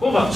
조금만.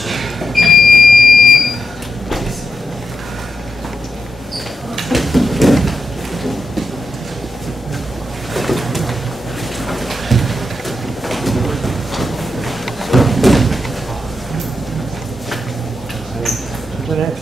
천천히 해.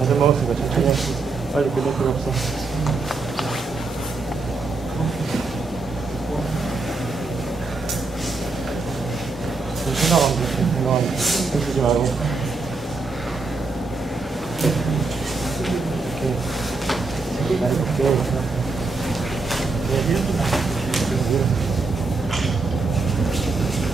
다들 먹었으니까 천천히 해. 빨리 끝낼 필요 없어. Continuamos, continuamos. Continuaram.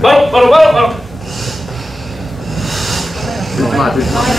Vamos, vamos, vamos, vamos. Desmata, desmata.